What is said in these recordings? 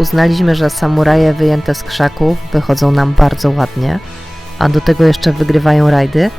Uznaliśmy, że samuraje wyjęte z krzaków wychodzą nam bardzo ładnie, a do tego jeszcze wygrywają rajdy,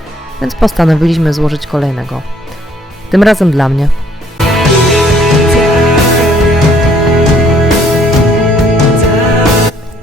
więc postanowiliśmy złożyć kolejnego. Tym razem dla mnie.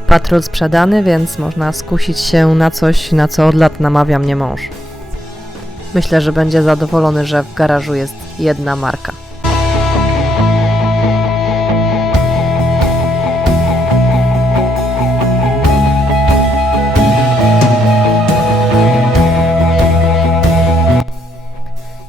Patrol sprzedany, więc można skusić się na coś, na co od lat namawia mnie mąż. Myślę, że będzie zadowolony, że w garażu jest jedna marka.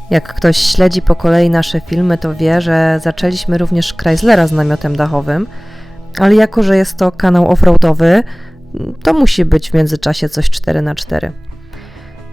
Jak ktoś śledzi po kolei nasze filmy, to wie, że zaczęliśmy również Chryslera z namiotem dachowym, ale jako, że jest to kanał offroadowy, to musi być w międzyczasie coś 4 na 4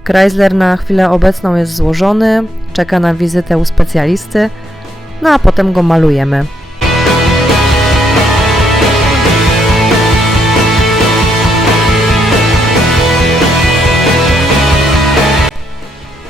Chrysler na chwilę obecną jest złożony, czeka na wizytę u specjalisty, no a potem go malujemy.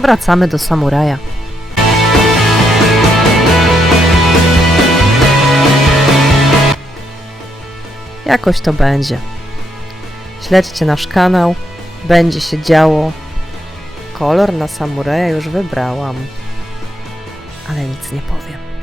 Wracamy do samuraja. Jakoś to będzie. Śledźcie nasz kanał, będzie się działo. Kolor na samuraja już wybrałam, ale nic nie powiem.